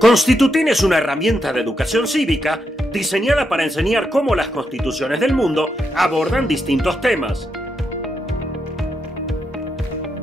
Constitutin es una herramienta de educación cívica diseñada para enseñar cómo las constituciones del mundo abordan distintos temas.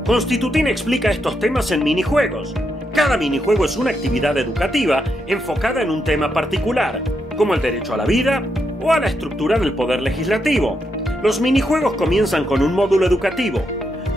Constitutin explica estos temas en minijuegos. Cada minijuego es una actividad educativa enfocada en un tema particular, como el derecho a la vida o a la estructura del poder legislativo. Los minijuegos comienzan con un módulo educativo,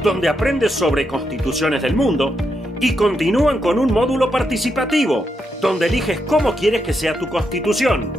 donde aprendes sobre constituciones del mundo, y continúan con un módulo participativo, donde eliges cómo quieres que sea tu constitución.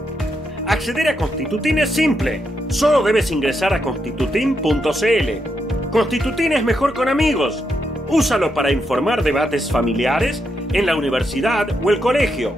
Acceder a Constitutin es simple, solo debes ingresar a constitutin.cl. Constitutin es mejor con amigos. Úsalo para informar debates familiares en la universidad o el colegio.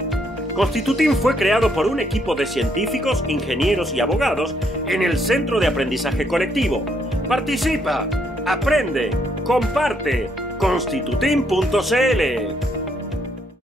Constitutin fue creado por un equipo de científicos, ingenieros y abogados en el Centro de Aprendizaje Colectivo. Participa, aprende, comparte. Constitutin.cl